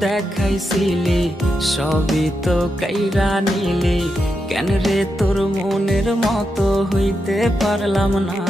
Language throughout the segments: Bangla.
দেখাইছিলি, সবই তো কাইরা নিলি। কেন রে তোর মনের মতো হইতে পারলাম না?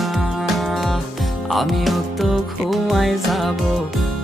আমিও তো ঘুমায় যাব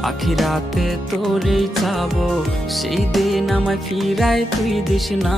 আখিরাতে তোরেই চাব, সেই দিন আমায় ফিরায় তুই দিস না।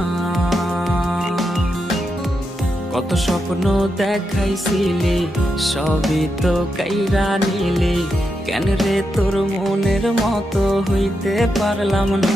কত স্বপ্ন দেখাইছিলি, সবই তো কাইরা নিলি। কেন রে তোর মনের মতো হইতে পারলাম না?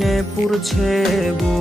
নে পুরছে বো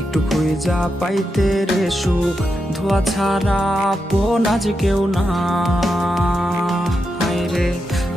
একটু খুঁজা পাইতে রে সুখ, ধোয়া ছাড়া আপন আজ কেউ না। রে,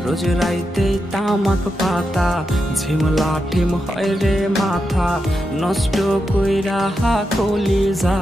রোজ রাইতে তামাক পাতা ঝিমলা ঠিম হয় রে মাথা, নষ্ট কইরা কলি যা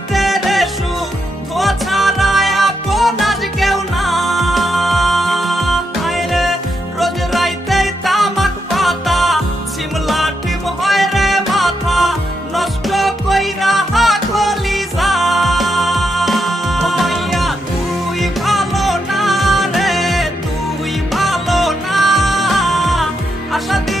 Pásate.